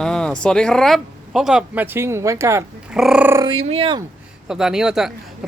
อ่าสวัสดีครับ พบกับแมทชิ่งแวนการ์ดพรีเมียม สัปดาห์นี้เราจะ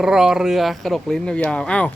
รอเรือกระดกลิ้นยาวๆอ้าว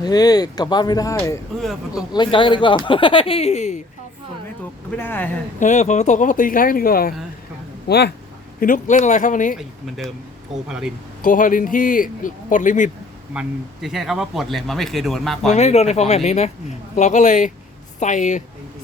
เฮ้ยกลับบ้านไม่ได้ เออฝนตกเล่นกันดีกว่า เฮ้ยฝนไม่ตกก็ไม่ได้ฮะเออผมตกก็มาตีกันดีกว่ามาพี่นุกเล่นอะไรครับวันนี้ ไอ้เหมือนเดิมโกพาราดิน โกฮารินที่ปลดลิมิต มันจะใช่ครับว่าปลดเลย มันไม่เคยโดนมากกว่ามัมันไม่ได้โดนในฟอร์แมตนี้นะเราก็เลย ใส่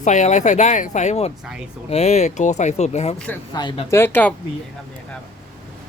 ใส่อะไรใส่ได้ใส่ให้หมด ใส่สุดเอ้ยโกใส่สุดนะครับ ใส่แบบเจอกับดีครับเนี่ยครับ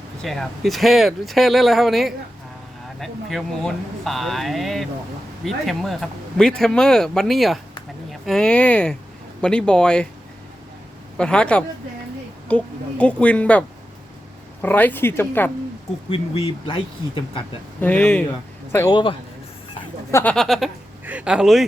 ไม่ใช่ครับพี่เชษฐ์พี่เชษฐ์เล่นอะไรครับวันนี้อ่าและเพียวมูนสายวิทเทมเมอร์ครับบิทเทมเมอร์บันนี่อะมันนี่ครับเอ๊บันนี่บอยปะทะกับกุ๊กกุ๊กวินแบบไร้ขีดจำกัด กูกวินวีไลท์ขีดจำกัดอะเฮ้ย ใส่โอเวอร์ป่ะ อะลุย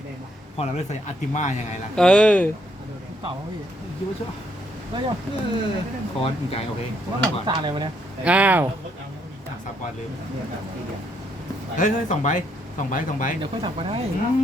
พอเราได้ใส่อัติมายังไงล่ะเออต่อว่าพี่คิดว่าชอบแล้วยังคอนใจโอเคว่าก่อนสาอะไรวะเนี่ยอ้าวอะสปอยลืมเฮ้ยเฮ้ยสองใบสองใบสองใบเดี๋ยวค่อยสับก็ได้อืม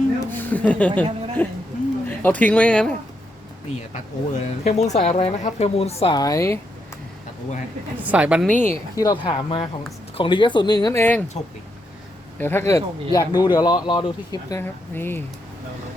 ไม่ยังก็ได้เอาทิ้งไว้งั้นนี่อะตัดโอเวอร์เพลมูลสายอะไรนะครับเพลมูลสายตัดโอเวอร์ให้สายบันนี่ที่เราถามมาของของดีเอสศูนย์หนึ่งนั่นเองโชคดีเดี๋ยวถ้าเกิดอยากดูเดี๋ยวรอรอดูที่คลิปนะครับ นี่เ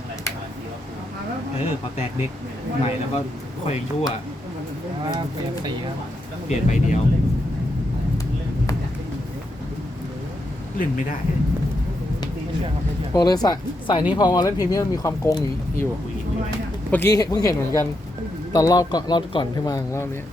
ออพอแตกเด็กใหม่แล้วก็ค่อยชั่วอ่าเปลี่ยนสีครับเปลี่ยนใบเดียว เล่นไม่ได้ไม่เชื่อครับไม่เชื่อบอกเลยสายสายนี้พอมาเล่นพรีเมียมมีความโกงอยู่อยู่ เมื่อกี้เพิ่งเห็นเหมือนกัน ตอนรอบก่อนรอบก่อนที่มารอบนี้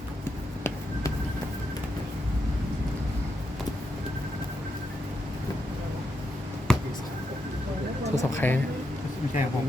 โทรศัพท์ใครเนี่ยไม่ใช่ของผม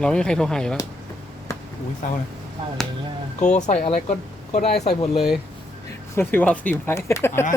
เราไม่มีใครโทรหาอยู่แล้วอุ้ยเศร้าเลยเศร้าอะไรเงี้ยโกใส่อะไรก็ก็ได้ใส่หมดเลยเพื่อสิว่าสี่ไว้เอาละ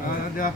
เอาละเดี๋ยว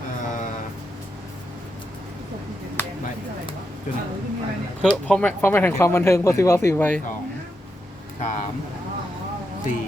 เอ่อไม่จุดหนึ่งเพื่อพอแม่พอแม่แห่งความบันเทิงเพื่อสิว่าสี่ไว้สองสามสี่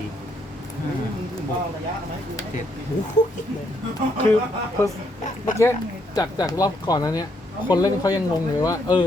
ห้าหกเจ็ดโอ้โหคือเพิ่งเมื่อกี้จากจากรอบก่อนนั้นเนี้ยคนเล่นเขายังงงเลยว่า เออ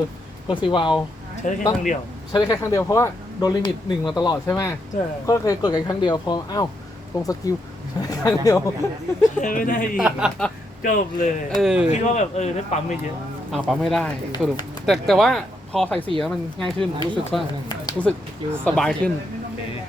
เพอร์ซิวาล ใช้ได้แค่ครั้งเดียวใช้ได้แค่ครั้งเดียวเพราะว่าโดนลิมิตหนึ่งมาตลอดใช่ไหมใช่ก็เคยกดกันครั้งเดียวพออ้าวลงสกิลครั้งเดียว ใช้ไม่ได้อีกจบเลยเออ คิดว่าแบบเออได้ปั๊มไม่เยอะอ้าวปั๊มไม่ได้สรุปแต่แต่ว่าพอใส่สีแล้วมันง่ายขึ้นรู้สึกว่ารู้สึกสบายขึ้น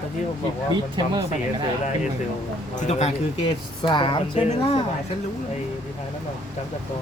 ตอนที่ผมบอกว่ามันปั๊มเสียเสียได้เซลที่ต้องการคือเกรดสามใช่ไหมล่ะฉันรู้ไอ้ดีไทายนั่นหน่อยจำจับตัว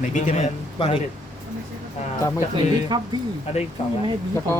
ในพิจารณาบ้างดิ จำไม่ได้ได้ครับพี่อะไรสองแล้วก็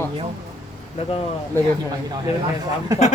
แล้วก็เลยเดินไปเดินแทนสามสอง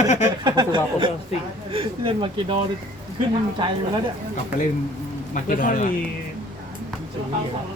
แล้วก็สี่เล่นมากี่โดขึ้นใจอยู่แล้วเนี่ยกลับไปเล่นมาเก็แล้ตวดอถ้าลมี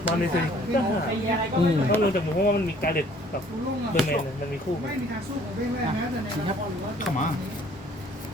บอลในสี่ก็ห้าอืมก็เลยแต่ผมว่ามันมีการเด็ดกับเบอร์แมนมันมีคู่กันครับเข้ามา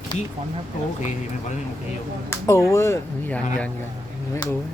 คีฟอนครับโอเคมันฟอนต์โอเคอยู่โอเวอร์ยังยังยังยังไม่โอเวอร์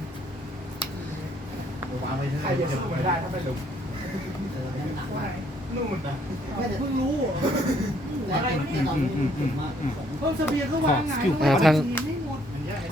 อืมอืมอืมอืมเพิ่มเสบียงก็วางไงอ่าทาง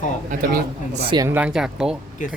ขอบอาจจะมีเสียงดังจากโต๊ะ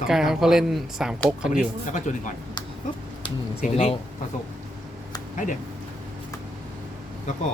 ใกล้ๆครับเขาเล่นสามก๊กกันอยู่แล้วก็จุดหนึ่งก่อนอืมสิ่ส่งวนนี้เราสะสมให้เด็กแล้วก็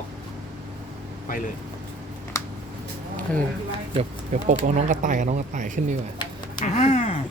ไปเลยเออเดี๋ยวเดี๋ยวปกเอาน้องกระต่ายกับน้องกระต่ายขึ้นดีกว่า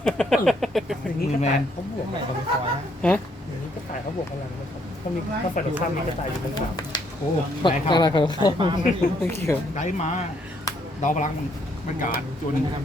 อ่ามือแมนผมบวกใหม่กับเป็นคอยนะฮะอย่างนี้กระต่ายเขาบวกพลังนะครับถ้ามีถ้าฝ่ายตรงข้ามมีกระต่ายอยู่บนสามโอ้ได้ครับได้ครับไม่เกี่ยวได้มาดาวพลังมันการดจุดหนึ่งครับ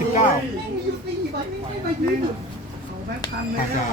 สิบเก้ามีอยู่สี่ใบไม่ไม่ใบยืนสองแบงค์พันเลยอาจจะ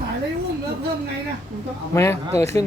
ขายได้อุ้มแล้วเพิ่มไงนะแม่เกิดขึ้น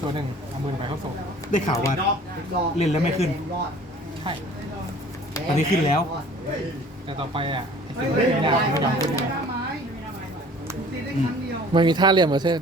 ตัวหนึ่งเอามือไปเข้าส่งได้ข่าวว่า เล่นแล้วไม่ขึ้น ใช่ ตอนนี้ขึ้นแล้ว แต่ต่อไปอะไม่ไม่ได้ได้ไม่ไม่ได้ได้ไม่ไม่ได้ได้ไม้ตีได้ครั้งเดียวไม่มีท่าเรียมเหรเช่น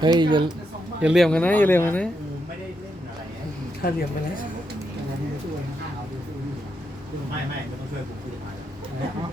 เฮ้ยอย่าอย่าเรียมกันนะอย่าเรียมกันนะถ้าเรียมไปแล้ว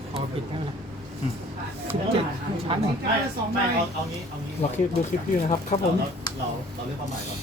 ขอปิดได้ไหมอืม สิบเจ็ดชั้นหนึ่งการละสองใบเราคลิปดูคลิปอยู่นะครับ ครับผม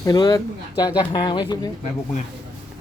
ไม่รู้ว่าจะจะหาไหมคลิปนี้ ในบวกมือ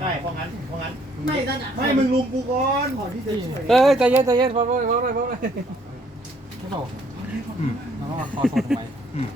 ได้เพราะงั้นเพราะงั้นไม่นั่นอะไม่มึงลุมกูก่อนขอที่จะช่วยเอ้ยใจเย็นใจเย็นพอพอพอหน่อยพอหน่อยไม่โตอืมแล้วก็คอโซนไปอืม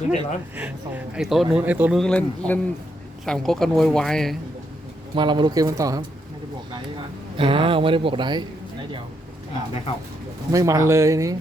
ดูเดือดร้อนโซไอโต๊ะนู้นไอโต๊ะนู้นเล่นเล่นสามก๊กกันโวยวายมาเรามาดูเกมกันต่อครับไม่ได้บวกได้ก็อ้าวไม่ได้บอกได้ได้เดียว อ่าได้เข้าไม่มันเลยนี่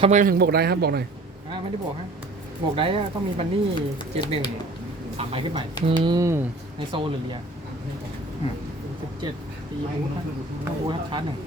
ทำไมถึงบอกได้ครับบอกหน่อยอ่าไม่ได้บวกฮะบวกได้ก็ต้องมีบันนี่เจ็ดหนึ่งสามใบขึ้นไปอืมในโซนหรือเรียอืมสิบเจ็ดตีบูทต้องบูทชาร์จหนึ่ง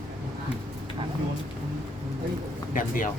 ชาร์จหนึ่งแดมเดียว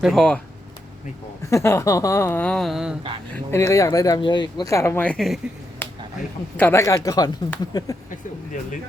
ไม่พอ ไม่พอการนี้อันนี้ก็อยากได้ดำเยอะอีก แล้วกาดทำไม การนี้กาดได้การก่อน เดี๋ยวลึก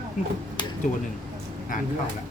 จูนหนึ่งงานเข้าแล้ว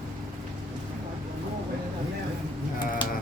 เอ่อ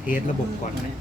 เทสระบบก่อนนะ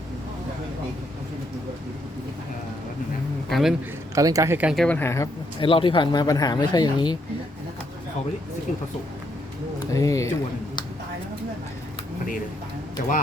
เอ่อแป๊บนึงนะการเล่นการเล่นการดคือการแก้ปัญหาครับไอ้รอบที่ผ่านมาปัญหาไม่ใช่อย่างนี้ขอไปดิสกิลผสมนี่จวนพอดีเลย แต่ว่า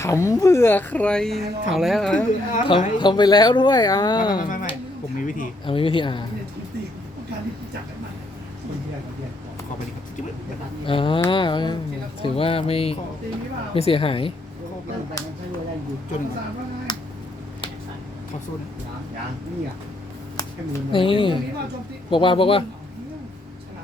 ทำเพื่อใครทำแล้วนะทำทำไปแล้วด้วยอ่าไม่ไม่ไม่ไม่ผมมีวิธีเอามีวิธีอ่าขอไปดิครับจิ๊บอ่าถือว่าไม่ไม่เสียหายจนขอโซนยังนี่บอกว่าบอกว่า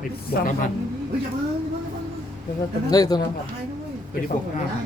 ไปบวกน้ำพันเฮ้ยอย่าเพิ่งอย่าเพิ่งแล้วก็ได้ตรงนั้นตายด้วยไปที่บวกห้าพัน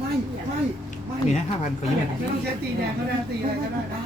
ไม่ไม่ไม่มีให้ห้าพันขอยืมหน่อยไม่ต้องใช้ตีแดงก็ได้ตีอะไรก็ได้ได้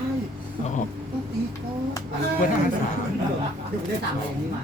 เอาออกต้องตีก่อนเพื่อห้าพันสามเดี๋ยวได้สั่งอะไรอย่างนี้มา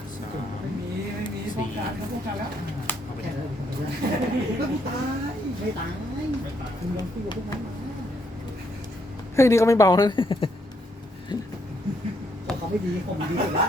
ไม่มีไม่มีป้องกันเขาป้องกันแล้วเอาไปแล้วกูตายไม่ตายคุณลองคุยกับพวกนั้นมาเฮ้ยนี่ก็ไม่เบานะแต่เขาไม่ดีผมดีสุดละ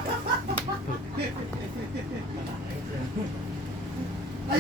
ไอ้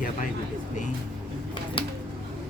อย่าไปดูนี่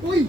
อุ้ย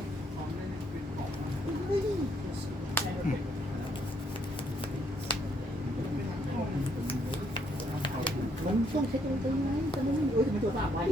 มันต้องเช็คจริงๆไงจะไม่รู้จะเป็นตัวสามไว้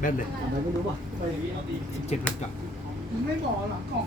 แม่นเลยทำไมไม่รู้ป่ะสิบเจ็ดวันกลับไม่บอกหลังกล่อง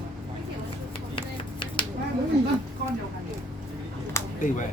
แม่ผมก็ก้อนเดียวกันตีไว้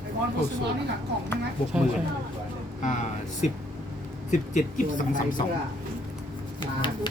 ไอ้บอลโคสนี่หลังกล่องใช่ไหมบวกหมื่นอ่าสิบ สิบเจ็ดยี่สิบสองสามสองอ่า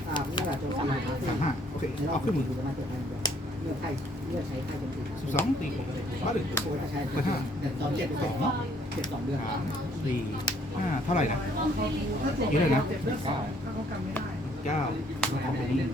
อ่านี่แหละตัวสามสามห้าโอเคเอาขึ้นมือเลือกใครเลือกใช้ใครเป็นตีสิบสองตีผมบ้าหรือตัวถ้าใช้แต่ตอนเจ็ดสองเจ็ดสองเดือนสามสี่ห้าเท่าไหร่นะนี่เลยนะเจ็ดเลือกสองถ้าเขากันไม่ได้เก้าเอาไปนี้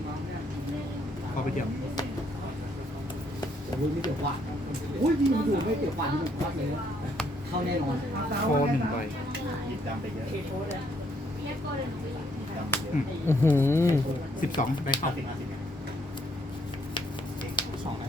พอไปเดียวโอ้ยไม่เกี่ยวกว่าโอ้ยดีมันดูไม่เกี่ยวกว่านี่มันพัดเลยเข้าแน่นอนคอหนึ่งใบอืม อือหือสิบสองได้ครับสองได้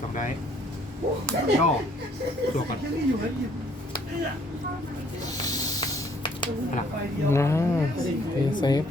สองได้ย่อตัวก่อนหลักนะเอเซฟ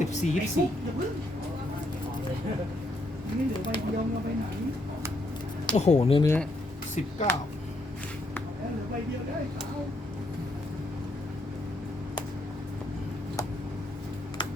สิบสี่สิบสี่โอ้โห เนื้อเนื้อสิบเก้า เหลือใบเดียวได้ขาว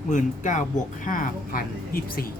หมื่นเก้าบวกห้าพันยี่สิบสี่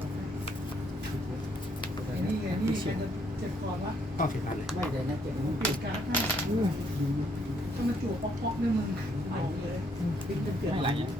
นี่ไงนี่แกจะเจ็บก่อนละก็เสียตันเลยไม่เลยนะเจ็บมันเปลี่ยนการ์ดให้ถ้ามันจู่ป๊อกๆเนี่ยมึงบอกเลย ปิ้งจนเกิด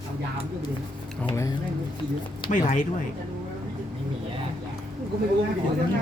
เอายามก็ไปเลยเอาแล้วแม่งมันกินแล้วไม่ไลท์ด้วยไม่มีอะ ก็ไม่รู้ว่ามันจะยังไง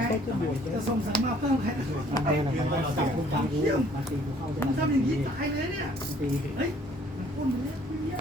จะส่งสังมาเพิ่มใครต้องเดินออกไปจับคุณจับกูมาตีกูเข้าจะมึงทำอย่างนี้ตายเลยเนี่ยตีเฮ้ยมันปล้นมึงเนี่ยพี่เบี้ย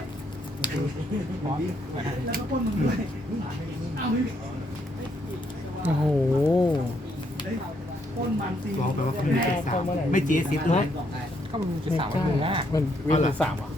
บอสแล้วก็ปล้นมึงด้วยเอาไม่โอ้โหเฮ้ยปล้นมันตีร้องแปลว่าเขามีเจ็ดสามไม่เจสิบเลยก็มันเป็นสามมืออะมันเวียนสามอะ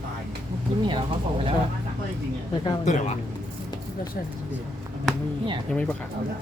นี่ไม่เห็นเราเขาส่งไปแล้วไม่กล้าตัวไหนวะก็ใช่ เนี่ยยังไม่ประกาศเอาเลย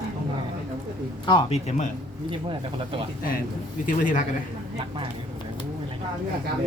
อ๋อมีเทมเมอร์นี่เทมเมอร์แต่คนละตัวแต่มีเทมเมอร์ที่รักกันนะรักมากเลยโอ้ยอะไร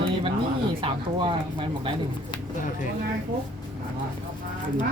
มีมันนี่สามตัวมันบอกได้หนึ่งโอเค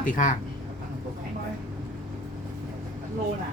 ตีข้างโลน่ะ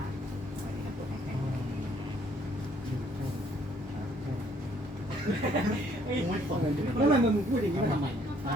ไม่ไม่มึงพูดอย่างนี้ทำไม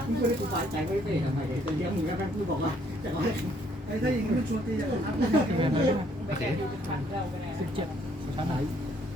มึงพูดให้กูสบายใจไม่ได้ทำไมเลยแต่เดี๋ยวมึงแม่งพูดบอกว่า ไอ้ถ้าอย่างนี้มันชวนตีจะทำโอเคสิบเจ็ดชั้นไหน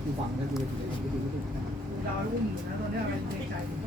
กูฟังแล้วกูจะกูดูไม่ถูดาวอุ้มนะตอนนี้เป็นใจทำอ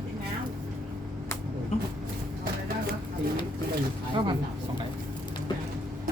ะไรได้วะตีตีไปท้ายก็พันสองไหน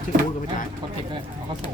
ชื่อรู้ก็ไม่ได้กดเทคด้วยแล้วก็ส่ง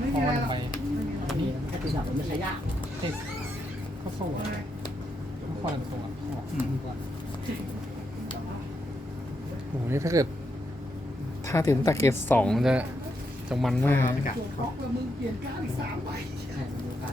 ไม่พมีออะไรมันหรอกไปนี่ถ้าตีดับมันไม่ใช่ยากเทคก็ส่งก็ควรส่งอะอืมโอ้โหนี่ถ้าเกิด ถ้าถึงตะเกตสองจะจะมันมากไม่กัดบล็อกแล้วมึงเปลี่ยนการ์ดอีกสามใบใช่มีโอกาส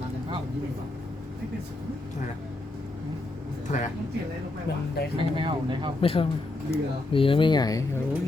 มันนั้นยี่สิบสองไม่เป็นศูนย์เท่าไหร่ละเท่าไหร่ละมันเปลี่ยนอะไรลงไปมันวะได้ไม่ไม่เข้าไม่เข้าไม่เข้าเรือดีนะไม่ไงายโอ้ย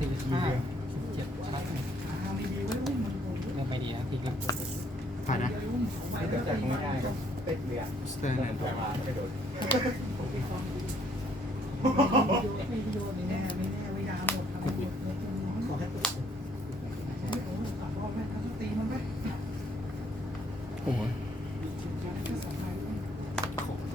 ตีห้าสิบเจ็ดชั้นหนึ่งทางดีๆไว้อุ้มมันผมเริ่มไปดีนะทีละผ่านนะอุ้มสองใบแล้วแต่ไม่ไม่แน่ไม่ยาวหมดทำหมดเลยขอให้ตัวไม่โดนตัดรอบแม่ทำตีมันไหมโอ้ยแค่สองใบทำอะไรเนี่ยท้าท้ากับใครไ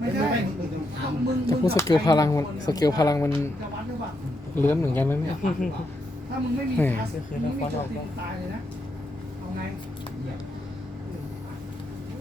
ม่ใช่ต้องมึงจะพูดสเกลพลังมันสเกลพลังมันจะวัดหรือเปล่าเลื้อนเหมือนกันนะเนี่ยถ้ามึงไม่มีแหม่ทัสมึงไม่มีโจทย์ตีมึงตายเลยนะ เอาไง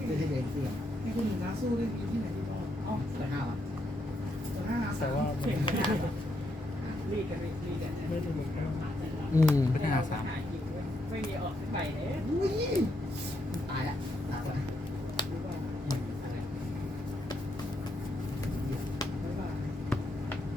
ไม่ใช่เดินเสียให้คนหนึ่งนะสู้ได้มีที่ไหนที่ต้องเอาแต่ห้าตัวห้าแต่ว่าเก่งไม่ได้รีดกันรีดกันไม่ได้เหมือนกันอืมพัฒนาสามไม่มีออกใบเนี่ยตายละตายละ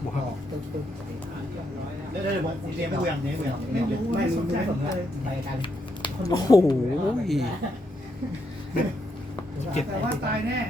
บวกห้าตุ๊บตุ๊บเดี๋ยวเดี๋ยวผมเรียนไม่เวียงเรียนไม่เวียงไม่รู้ไม่ไม่สรู้นใจไม่สนเลเลยยไปกัน โอ้โหแต่ว่าตายแน่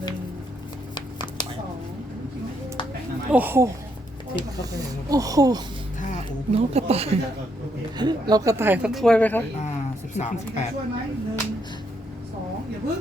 หนึ่งสองโอ้โหที่เข้าไปอย่างโอ้โหถ้าโอ้น้องกระต่าย เรากระต่ายสักถ้วยไหมครับอ่าสิบสามสิบแปดช่วยไหมหนึ่งสองอย่าพึ่ง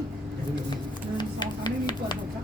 หนึ่งสองสามไม่มีเปิดหมดครับ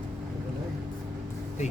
ติด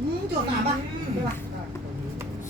อืมโจทย์ตามปะใช่ปะ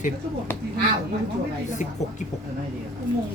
สิบแล้วจะบอกทีอ้าวมึงจั่วอะไรสิบหกยี่สิบหกไม่ดีกูงง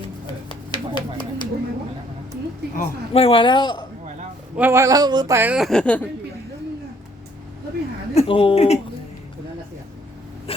จะบอกทีมึงรู้ไหมว่าหืมตีศาสตร์ไม่ไหวแล้วไม่ไหวแล้ว ไม่ไหวแล้วมือแตกแล้วเป็นปิดอีกแล้วมึงอะแล้วไปหาเรื่องโอ้โหคนนั้นละเสีย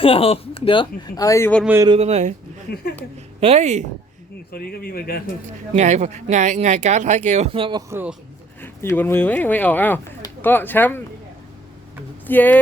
เอาเดี๋ยวอะไรอยู่บนมือดูตัวหน่อยเฮ้ย คนนี้ก็มีเหมือนกันไงไงไงการ์ดท้ายเกมครับโอ้โหอยู่บนมือไหมไม่ออกอ้าวก็แชมป์เย้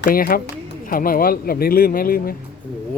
เป็นไงครับถามหน่อยว่าแบบนี้ลื่นไหมลื่นไหมโอ้โห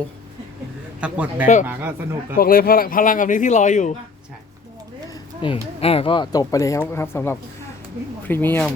ถ้าปลดแบนมาก็สนุกบอก็กเลยพลังพลังแบบนี้ที่รออยู่ใช่อืมอ่าก็จบไปแล้วครับสำหรับพรีเมียม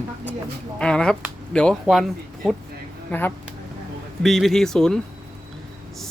อ่านะครับ เดี๋ยววันพุธนะครับ DBT 0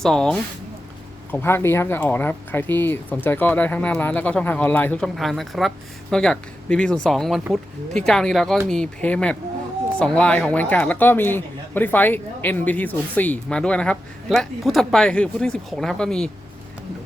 2ของภาคดีครับจะออกนะครับ ใครที่สนใจก็ได้ทั้งหน้าร้าน แล้วก็ช่องทางออนไลน์ทุกช่องทางนะครับ นอกจาก DBT 0 2 วันพุธที่ 9 นี้แล้วก็มี Paymat 2ลายของแวนการ์ดแล้วก็มี Modify NBT 0 4มาด้วยนะครับ และพุธถัดไปคือพุธที่ 16 นะครับ ก็มี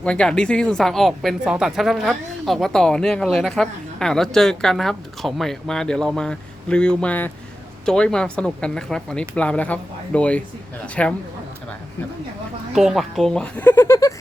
แวนการ์ด DCP 0 3ออกเป็น2ตัดชับๆๆออกมาต่อเนื่องกันเลยนะครับ อ่าแล้วเจอกันนะครับ ของใหม่มาเดี๋ยวเรามารีวิวมาโจ้ยมาสนุกกันนะครับ วันนี้ลาไปแล้วครับ โดยแชมป์ใช่ไหมโกงว่ะโกงว่ะ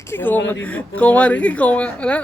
ขี้โกงอะโกงมาดิขี้โกงอะแล้ว